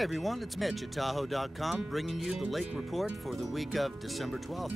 Hey everyone, it's Mitch at Tahoe.com bringing you the lake report for the week of December 12th.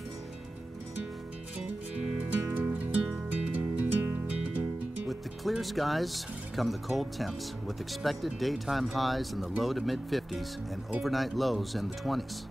With the clear skies come the cold temps, with expected daytime highs in the low to mid 50s and overnight lows in the 20s.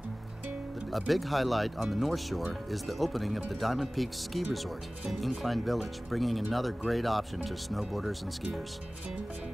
A big highlight on the North Shore is the opening of the Diamond Peak Ski Resort in Incline Village, bringing another great option to snowboarders and skiers.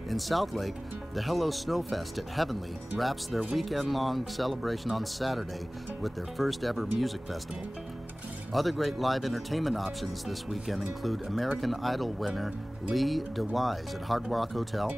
In South Lake, the Hello Snowfest at Heavenly wraps their weekend long celebration on Saturday with their first ever music festival. Other great live entertainment options this weekend include American Idol winner Lee DeWyze at Hard Rock Hotel,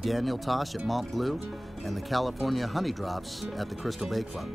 Daniel Tosh at Mont Bleu, and the California Honeydrops at the Crystal Bay Club.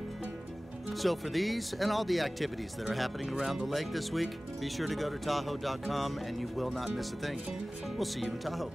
So for these and all the activities that are happening around the lake this week, be sure to go to Tahoe.com and you will not miss a thing. We'll see you in Tahoe.